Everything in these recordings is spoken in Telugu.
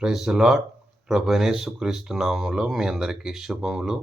ప్రైజ్ లాడ్ ప్రభనేసు క్రీస్తునామంలో మీ అందరికీ శుభములు.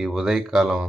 ఈ ఉదయకాలం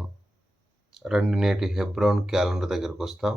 రెండు నేటి హెబ్రోన్ క్యాలెండర్ దగ్గరకు వస్తాం.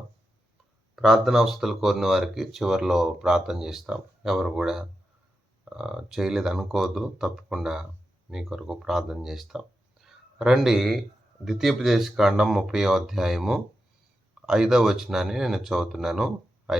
ప్రార్థన అవసరాలు కోరిన వారికి చివరిలో ప్రార్థన చేస్తాం. ఎవరు కూడా చేయలేదు అనుకోవద్దు తప్పకుండా మీ కొరకు ప్రార్థన చేస్తాం. రండి ద్వితీయోపదేశ కాండం ముప్పై అధ్యాయము ఐదవ వచనాన్ని నేను చదువుతున్నాను.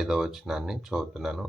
ఐదవ వచనాన్ని చదువుతున్నాను.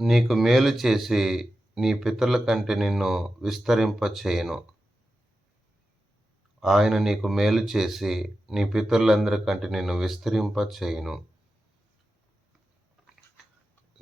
నీకు మేలు చేసి నీ పితరుల కంటే నిన్ను విస్తరింప చేయను ఆయన నీకు మేలు చేసి నీ పితరులందరికంటే నిన్ను విస్తరింప చేయను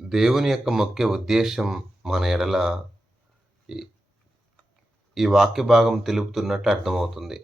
దేవుని యొక్క ముఖ్య ఉద్దేశం మన ఎడల ఈ- ఈ వాక్య భాగం తెలుపుతున్నట్టు అర్థమవుతుంది.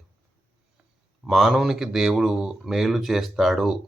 మానవునికి దేవుడు మేలు చేస్తాడు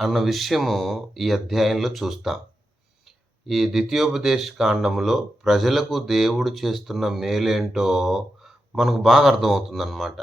అన్న విషయము ఈ అధ్యాయంలో చూస్తాం. ఈ ద్వితీయోపదేశ కాండంలో ప్రజలకు దేవుడు చేస్తున్న మేలేంటో మనకు బాగా అర్థమవుతుందన్నమాట.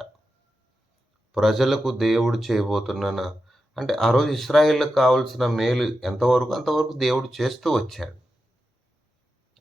ప్రజలకు దేవుడు చేయబోతున్న అంటే ఆ రోజు ఇస్రాయిల్కి కావాల్సిన మేలు ఎంతవరకు? అంతవరకు దేవుడు చేస్తూ వచ్చాడు.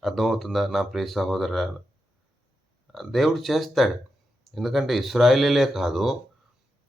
అర్థమవుతుందా నా ప్రియ సహోదరులను దేవుడు చేస్తాడు. ఎందుకంటే ఇస్రాయిలీలే కాదు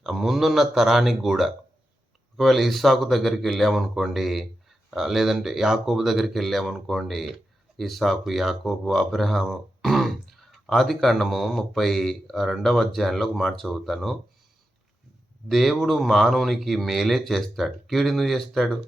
ఆ ముందున్న తరానికి కూడా. ఒకవేళ ఇస్సాకు దగ్గరికి వెళ్ళామనుకోండి లేదంటే యాకోబు దగ్గరికి వెళ్ళామనుకోండి ఇసాకు యాకోబు అబ్రహాము. ఆది కాండము ముప్పై రెండవ అధ్యాయంలో ఒక మాట చదువుతాను. దేవుడు మానవునికి మేలే చేస్తాడు. కీడును చేస్తాడు?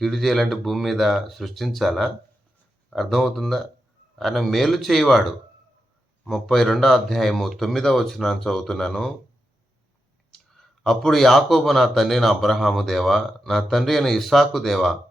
కీడు చేయాలంటే భూమి మీద సృష్టించాలా? అర్థమవుతుందా? ఆయన మేలు చేయవాడు. ముప్పై రెండో అధ్యాయము తొమ్మిదవ వచనాన్ని చదువుతున్నాను. అప్పుడు యాకోబు నా తండ్రి నా అబ్రహాము దేవా నా తండ్రి అయిన ఇసాకు దేవా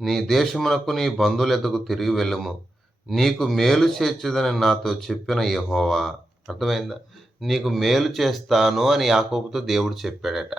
నీ దేశమునకు నీ బంధువులెద్దకు తిరిగి వెళ్ళము. నీకు మేలు చేర్చుదని నాతో చెప్పిన యహోవా. అర్థమైందా? నీకు మేలు చేస్తాను అని యాకోబుతో దేవుడు చెప్పాడట.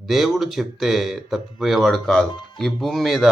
దేవుడు చెప్తే తప్పిపోయేవాడు కాదు. ఈ భూమి మీద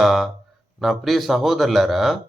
నా ప్రియ సహోదరులారా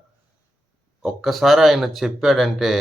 ఒక్కసారి ఆయన చెప్పాడంటే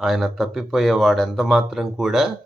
ఆయన తప్పిపోయేవాడు ఎంత మాత్రం కూడా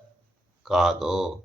కాదు.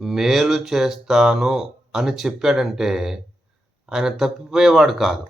మేలు చేస్తాను అని చెప్పాడంటే ఆయన తప్పిపోయేవాడు కాదు.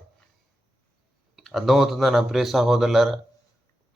అర్థమవుతుందా నా ప్రియ సహోదరులారా?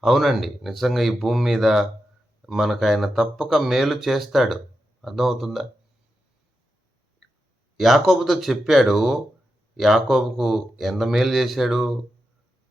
అవునండి నిజంగా ఈ భూమి మీద మనకు ఆయన తప్పక మేలు చేస్తాడు. అర్థమవుతుందా? యాకోబుతో చెప్పాడు యాకోబుకు ఎంత మేలు చేశాడు?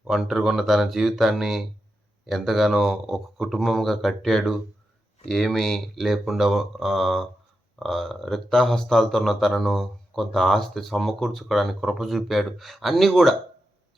ఒంటరిగా ఉన్న తన జీవితాన్ని ఎంతగానో ఒక కుటుంబంగా కట్టాడు. ఏమీ లేకుండా రిక్తాహస్తాలతో ఉన్న తనను కొంత ఆస్తి సమకూర్చుకోవడానికి కృప చూపాడు. అన్నీ కూడా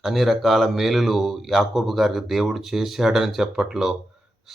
అన్ని రకాల మేలులు యాకోబు గారికి దేవుడు చేశాడని చెప్పట్లో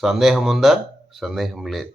సందేహం ఉందా? సందేహం లేదు.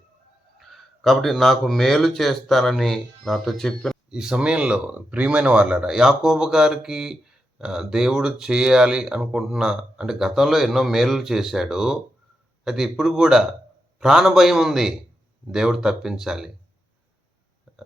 కాబట్టి నాకు మేలు చేస్తానని నాతో చెప్పిన ఈ సమయంలో ప్రియమైన వాళ్ళరా యాకోబు గారికి దేవుడు చేయాలి అనుకుంటున్న అంటే గతంలో ఎన్నో మేలు చేశాడు. అయితే ఇప్పుడు కూడా ప్రాణభయం ఉంది. దేవుడు తప్పించాలి.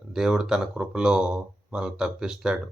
దేవుడు తన కృపలో మనల్ని తప్పిస్తాడు.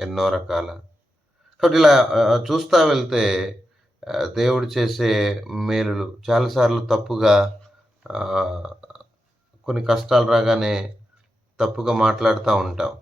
ఎన్నో రకాల. కాబట్టి ఇలా చూస్తూ వెళ్తే దేవుడు చేసే మేలులు చాలాసార్లు తప్పుగా కొన్ని కష్టాలు రాగానే తప్పుగా మాట్లాడుతూ ఉంటాం.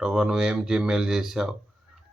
ప్రభా నువ్వేం మేలు చేసావు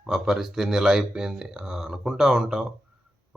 మా పరిస్థితి ఇలా అయిపోయింది. అనుకుంటూ ఉంటాం.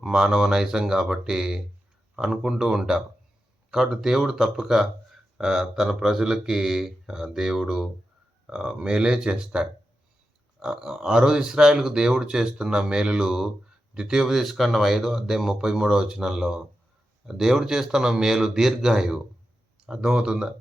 మానవ నైజం కాబట్టి అనుకుంటూ ఉంటాం. కాబట్టి దేవుడు తప్పక తన ప్రజలకి దేవుడు మేలే చేస్తాడు. ఆ- రోజు ఇస్రాయల్కు దేవుడు చేస్తున్న మేలులు ద్వితీయోపదేశకాండం ఐదో అధ్యాయం ముప్పై మూడో వచనంలో దేవుడు చేస్తున్న మేలు దీర్ఘాయువు. అర్థమవుతుందా?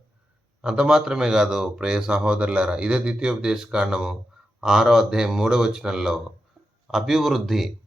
అంత మాత్రమే కాదు ప్రియ సహోదరులారా ఇదే ద్వితీయోపదేశకాండము ఆరో అధ్యాయం మూడో వచనంలో అభివృద్ధి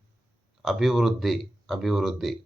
అభివృద్ధి అభివృద్ధి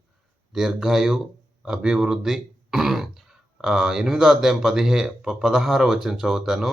దీర్ఘాయు అభివృద్ధి ఎనిమిదో అధ్యాయం పదిహే పదహారు వచ్చిన చదువుతాను.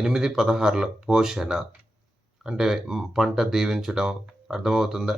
ఎనిమిది పదహారులో పోషణ. అంటే పంట దీవించడం అర్థమవుతుందా?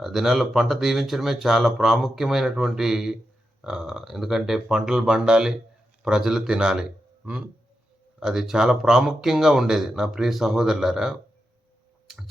ఆ దినాల్లో పంట దీవించడమే చాలా ప్రాముఖ్యమైనటువంటి ఎందుకంటే పంటలు పండాలి ప్రజలు తినాలి. అది చాలా ప్రాముఖ్యంగా ఉండేది. నా ప్రియ సహోదరులారా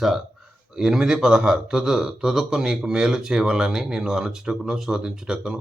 చా ఎనిమిది పదహారు. తుదు తుదకు నీకు మేలు చేయవాలని నేను అనుచుటకును శోధించుటకును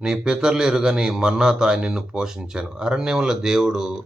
నీ పితరులు ఎరుగని మన్నాతో ఆయన నిన్ను పోషించాను. అరణ్యంలో దేవుడు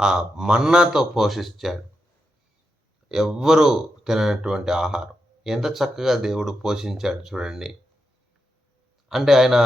ఆ మన్నాతో పోషించాడు. ఎవ్వరూ తిననటువంటి ఆహారం. ఎంత చక్కగా దేవుడు పోషించాడు చూడండి. అంటే ఆయన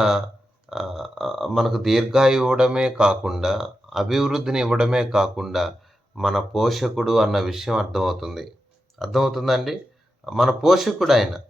మనకు దీర్ఘాయు ఇవ్వడమే కాకుండా అభివృద్ధిని ఇవ్వడమే కాకుండా మన పోషకుడు అన్న విషయం అర్థమవుతుంది. అర్థమవుతుందండి? మన పోషకుడు ఆయన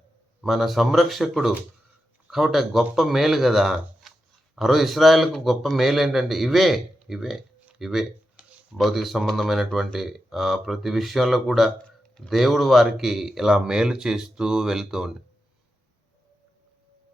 మన సంరక్షకుడు. కాబట్టి గొప్ప మేలు కదా. అరవై ఇస్రాయల్కు గొప్ప మేలు ఏంటంటే ఇవే ఇవే ఇవే. భౌతిక సంబంధమైనటువంటి ప్రతి విషయంలో కూడా దేవుడు వారికి ఇలా మేలు చేస్తూ వెళుతూ ఉండి.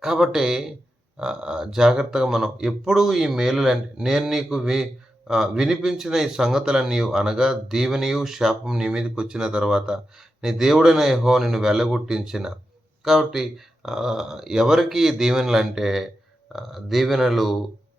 కాబట్టి జాగ్రత్తగా మనం ఎప్పుడూ ఈ మేలులంటే నేను నీకు వి వినిపించిన ఈ సంగతులన్నీ అనగా దీవెనియు శాపం నీ మీదకి వచ్చిన తర్వాత నీ దేవుడైన యహో నిన్ను వెళ్ళగొట్టించిన కాబట్టి ఎవరికి దీవెనలు అంటే దీవెనలు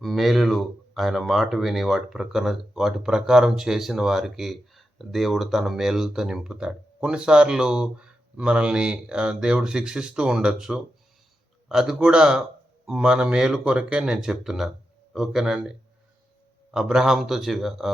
మేలులు ఆయన మాట విని వాటి ప్రకారం వాటి ప్రకారం చేసిన వారికి దేవుడు తన మేలులతో నింపుతాడు. కొన్నిసార్లు మనల్ని దేవుడు శిక్షిస్తూ ఉండొచ్చు. అది కూడా మన మేలు కొరకే నేను చెప్తున్నాను. ఓకేనండి? అబ్రహాంతో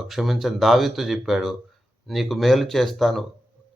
క్షమించని దావితో చెప్పాడు నీకు మేలు చేస్తాను.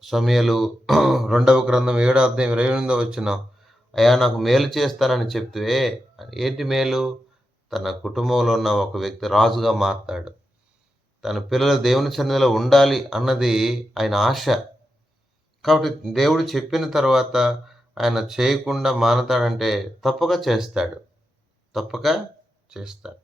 సమయలు రెండవ గ్రంథం ఏడో అధ్యాయం ఇరవై ఎనిమిదో వచ్చిన అయ్యా నాకు మేలు చేస్తానని చెప్తే ఏంటి మేలు? తన కుటుంబంలో ఉన్న ఒక వ్యక్తి రాజుగా మారతాడు. తన పిల్లలు దేవుని సన్నిధిలో ఉండాలి అన్నది ఆయన ఆశ. కాబట్టి దేవుడు చెప్పిన తర్వాత ఆయన చేయకుండా మానతాడంటే తప్పక చేస్తాడు. తప్పక చేస్తాడు.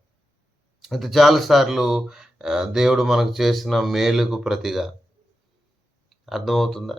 అయితే చాలాసార్లు దేవుడు మనకు చేసిన మేలుకు ప్రతిగా. అర్థమవుతుందా?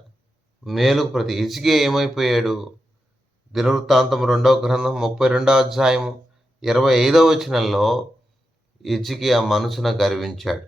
మేలుకు ప్రతి. ఇచ్చికే ఏమైపోయాడు? దినవృత్తాంతం రెండవ గ్రంథం ముప్పై రెండవ అధ్యాయము ఇరవై ఐదవ వచనంలో ఇజ్జికి ఆ మనసున గర్వించాడు.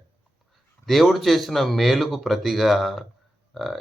దేవుడు చేసిన మేలుకు ప్రతిగా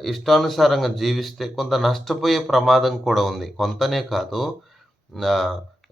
ఇష్టానుసారంగా జీవిస్తే కొంత నష్టపోయే ప్రమాదం కూడా ఉంది. కొంతనే కాదు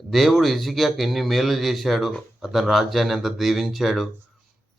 దేవుడు ఇజికియాకి ఎన్ని మేలు చేశాడు అతని రాజ్యాన్ని ఎంత దీవించాడు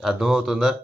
అర్థమవుతుందా?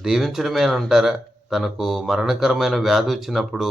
దీవించడమేనంటారా? అని అంటారా తనకు మరణకరమైన వ్యాధి వచ్చినప్పుడు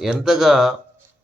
ఎంతగా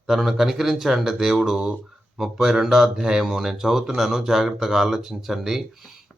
తనను కనికరించండి దేవుడు. ముప్పై రెండో అధ్యాయము. నేను చదువుతున్నాను జాగ్రత్తగా ఆలోచించండి.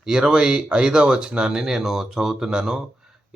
ఇరవై ఐదవ వచనాన్ని నేను చదువుతున్నాను.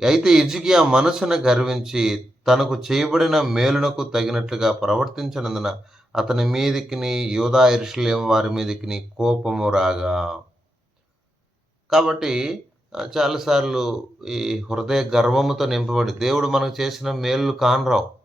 అయితే ఇజుకియా మనసును గర్వించి తనకు చేయబడిన మేలునకు తగినట్లుగా ప్రవర్తించినందున అతని మీదికిని యోధా ఇరుషులేం వారి మీదికి కోపము రాగా. కాబట్టి చాలాసార్లు ఈ హృదయ గర్వముతో నింపబడి దేవుడు మనకు చేసిన మేలు కానరావు.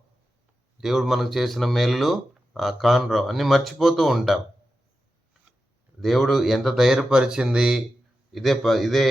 దేవుడు మనకు చేసిన మేలు కానరావు అన్ని మర్చిపోతూ ఉంటాం. దేవుడు ఎంత ధైర్యపరిచింది ఇదే ప ఇదే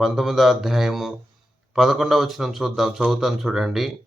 పంతొమ్మిదో అధ్యాయము పదకొండవ వచ్చిన చూద్దాం చదువుతాను చూడండి.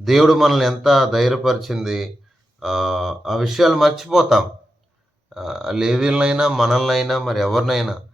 దేవుడు మనల్ని ఎంత ధైర్యపరిచింది ఆ, విషయాలు మర్చిపోతాం. లేవీలనైనా మనల్నైనా మరి ఎవరినైనా.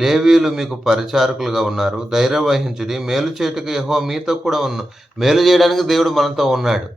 లేవీలు మీకు పరిచారకులుగా ఉన్నారు. ధైర్యం వహించుడి. మేలు చేయటకు యహో మీతో కూడా ఉన్న మేలు చేయడానికి దేవుడు మనతో ఉన్నాడు.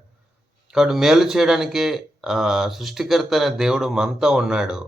కాబట్టి మేలు చేయడానికి సృష్టికర్త అనే దేవుడు మనతో ఉన్నాడు.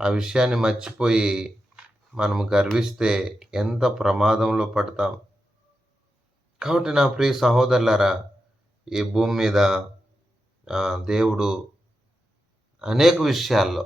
ఆ విషయాన్ని మర్చిపోయి మనం గర్విస్తే ఎంత ప్రమాదంలో పడతాం. కాబట్టి నా ప్రియ సహోదరులారా ఈ భూమి మీద దేవుడు అనేక విషయాల్లో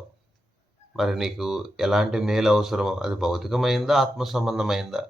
మరి నీకు ఎలాంటి మేలు అవసరమో అది భౌతికమైందా ఆత్మ సంబంధమైందా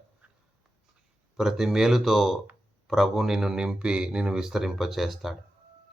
ప్రతి మేలుతో ప్రభు నిన్ను నింపి నిన్ను విస్తరింపచేస్తాడు.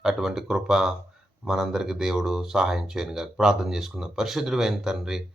అటువంటి కృప మనందరికీ దేవుడు సహాయం చేయను చేయనుగా ప్రార్థన చేసుకుందాం. పరిశుద్ధుడు అయిన తండ్రి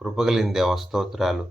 కృపగలిగిన దేవ స్తోత్రాలు.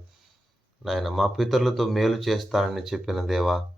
నాయన మా పితరులతో మేలు చేస్తానని చెప్పిన దేవా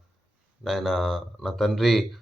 నాయన నా తండ్రి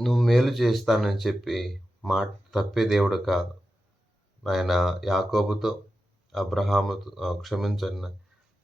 నువ్వు మేలు చేస్తానని చెప్పి మాట తప్పే దేవుడు కాదు. నాయన యాకోబుతో అబ్రహాముతో క్షమించండి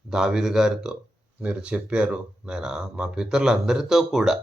దావిద్ గారితో మీరు చెప్పారు నాయన మా పితరులందరితో కూడా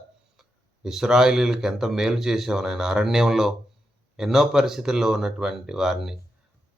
ఇస్రాయిలీలకు ఎంత మేలు చేసావు నాయన అరణ్యంలో ఎన్నో పరిస్థితుల్లో ఉన్నటువంటి వారిని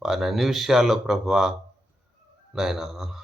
వారిని అన్ని విషయాల్లో ప్రభా నాయన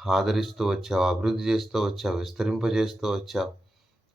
ఆదరిస్తూ వచ్చావు అభివృద్ధి చేస్తూ వచ్చావు విస్తరింపజేస్తూ వచ్చావు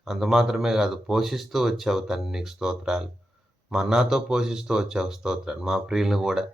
అంత మాత్రమే కాదు పోషిస్తూ వచ్చావు తన్ని నీకు స్తోత్రాలు మన్నాతో పోషిస్తూ వచ్చావు స్తోత్రాలు మా ప్రియులను కూడా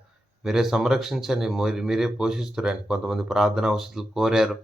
మీరే సంరక్షించండి. మీరు- మీరే పోషిస్తురండి కొంతమంది ప్రార్థన అవసరాలు కోరారు.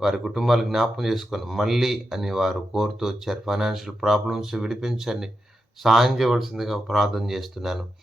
వారి కుటుంబాలు జ్ఞాపకం చేసుకొని మళ్ళీ అని వారు కోరుతూ వచ్చారు. ఫైనాన్షియల్ ప్రాబ్లమ్స్ విడిపించండి. సహాయం చేయవలసిందిగా ప్రార్థన చేస్తున్నాను.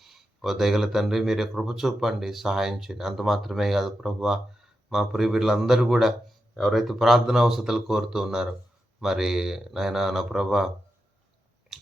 ఓ దయగల తండ్రి మీరే కృప చూపండి. సహాయం చేయండి. అంత మాత్రమే కాదు ప్రభా మా ప్రియబిడ్డలందరూ కూడా ఎవరైతే ప్రార్థన అవసరాలు కోరుతూ ఉన్నారో మరి నాయన నా ప్రభా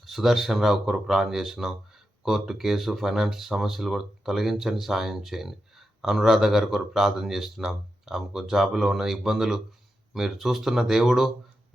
సుదర్శన్ రావు కొరకు ప్రార్థన చేస్తున్నాం. కోర్టు కేసు ఫైనాన్స్ సమస్యలు కూడా తొలగించండి సహాయం చేయండి. అనురాధ గారి కొరకు ప్రార్థన చేస్తున్నాం. ఆమెకు జాబులో ఉన్న ఇబ్బందులు మీరు చూస్తున్న దేవుడు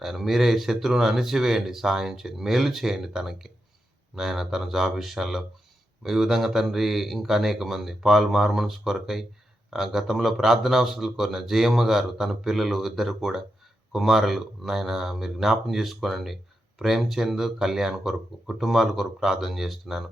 నేను మీరే శత్రువును అణిచివేయండి సహాయం చేయండి మేలు చేయండి తనకి. నాయన తన జాబ్ విషయంలో ఈ విధంగా తండ్రి ఇంకా అనేక మంది పాల్ మార్మన్స్ కొరకై ఆ గతంలో ప్రార్థనా అవసరాలు కోరిన జయమ్మ గారు తన పిల్లలు ఇద్దరు కూడా కుమారులు. నాయన మీరు జ్ఞాపం చేసుకోనండి. ప్రేమ్చంద్ కళ్యాణ్ కొరకు కుటుంబాల కొరకు ప్రార్థన చేస్తున్నాను.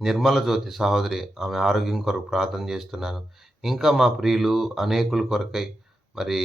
నిర్మల జ్యోతి సహోదరి ఆమె ఆరోగ్యం కొరకు ప్రార్థన చేస్తున్నాను. ఇంకా మా ప్రియులు అనేకుల కొరకై మరి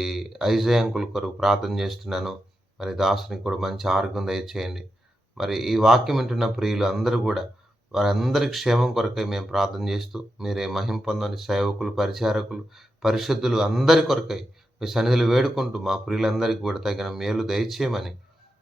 ఐజయ్ కొరకు ప్రార్థన చేస్తున్నాను. మరి దాసుని కూడా మంచి ఆరోగ్యం దయచేయండి. మరి ఈ వాక్యం వింటున్న ప్రియులు అందరూ కూడా వారందరి క్షేమం కొరకై మేము ప్రార్థన చేస్తూ మీరే మహిం పొందని సేవకులు పరిచారకులు పరిశుద్ధులు అందరి కొరకై మీ సన్నిధులు వేడుకుంటూ మా ప్రియులందరికీ కూడా తగిన మేలు దయచేయమని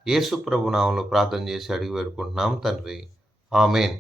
యేసు ప్రభు నామంలో ప్రార్థన చేసి అడిగి వేడుకుంటున్నాం తండ్రి. ఆమెన్.